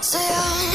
Say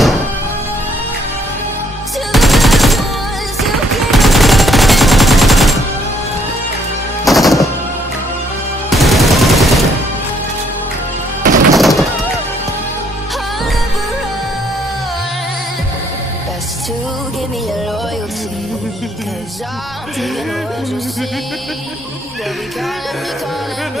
Cause I'm taking the world you'll see They'll be calling me, calling me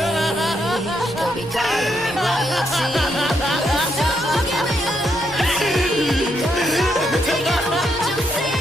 They'll be calling me royalty Don't give me royalty Cause I'm thinking of what you see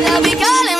They'll be calling me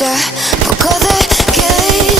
Closer, no color,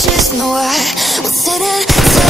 just no I will sit and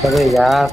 在这里呀